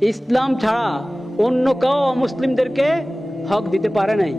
ইসলাম ছাড়া অন্য কেউ মুসলিমদেরকে হক দিতে পারে নাই।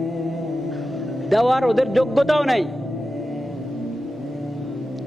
দেওয়ার ওদের যোগ্যতাও নাই।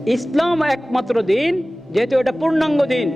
ইসলাম একমাত্র দিন, যেহেতু এটা পূর্ণাঙ্গ দিন।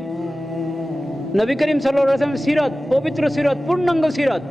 নবী করিম সাল্লাম সিরত, পবিত্র সিরত, পূর্ণাঙ্গ সিরত।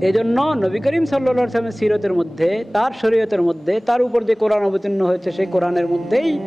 এই জন্য নবী করিম সাল্লামের সিরতের মধ্যে, তার শরীয়তের মধ্যে, তার উপর যে কোরআন অবতীর্ণ হয়েছে, সেই কোরআনের মধ্যেই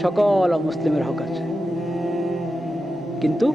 সকল মুসলিমের হক আছে। কিন্তু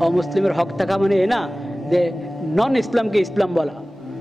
অমুসলিমের হক থাকা মানে এ না যে নন ইসলামকে ইসলাম বলা।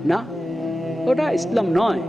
না, ওটা ইসলাম নয়,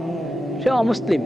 সে অমুসলিম।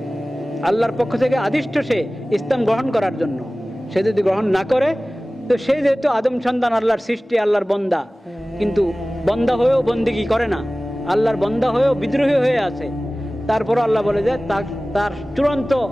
আল্লাহর পক্ষ থেকে আদিষ্ট সে ইসলাম গ্রহণ করার জন্য। সে যদি গ্রহণ না করে, তো সে যেহেতু আদম সন্তান, আল্লাহর সৃষ্টি, আল্লাহর বন্দা। কিন্তু বন্দা হয়েও বন্দিগি করে না। আল্লাহর বন্দা হয়েও বিদ্রোহী হয়ে আছে। তারপর আল্লাহ বলে যে, তার চূড়ান্ত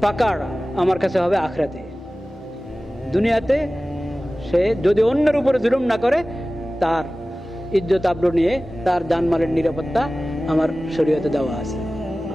পাকার আমার কাছে হবে আখরাতে। দুনিয়াতে সে যদি অন্যের উপরে জুলুম না করে, তার ইজ্জত আব্রু নিয়ে তার জানমালের নিরাপত্তা আমার শরীয়তে দেওয়া আছে।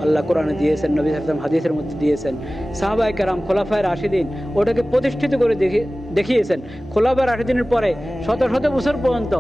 আল্লাহ কোরআনে দিয়েছেন, নবী সালাম হাদিসের মধ্যে দিয়েছেন সাহাবাই কারাম খোলাফায় রাশিদিন ওটাকে প্রতিষ্ঠিত করে দেখি, দেখিয়েছেন। খোলাফায় রাশিদিনের পরে শত শত বছর পর্যন্ত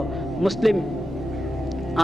মুসলিম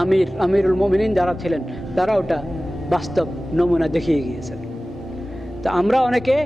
আমির, আমিরুল মোমিনিন যারা ছিলেন, তারা ওটা বাস্তব নমুনা দেখিয়ে গিয়েছেন। তা আমরা অনেকে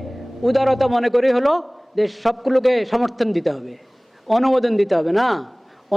উদারতা মনে করি হলো যে সবগুলোকে সমর্থন দিতে হবে। অনুমোদন দিতে হবে, না?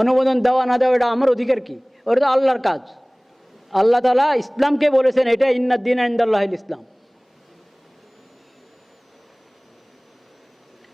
অনুমোদন দেওয়া না দেওয়া, এটা আমার অধিকার কি? ওটা তো আল্লাহর কাজ। আল্লাহ তালা ইসলামকে বলেছেন, এটা ইন্নাদ্দিন ইন্দাল্লাহ ইসলাম।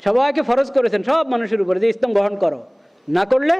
সবাইকে ফরজ করেছেন, সব মানুষের উপরে, যে ইসলাম গ্রহণ করো। না করলে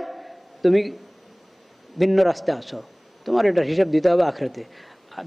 তুমি ভিন্ন রাস্তায় আসো। তোমার এটা হিসাব দিতে হবে আখড়াতে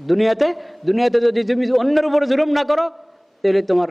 দুনিয়াতে দুনিয়াতে যদি তুমি অন্যের উপরে জুলুম না করো, তাহলে তোমার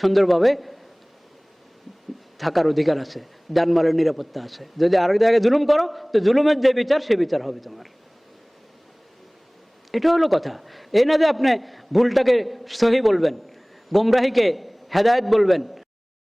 সুন্দরভাবে থাকার অধিকার আছে জানমালের নিরাপত্তা আছে। যদি আরেক জায়গায় জুলুম করো, তো জুলুমের যে বিচার, সে বিচার হবে তোমার। এটা হলো কথা। এই না যে আপনি ভুলটাকে সহি বলবেন, গোমরাহিকে হেদায়ত বলবেন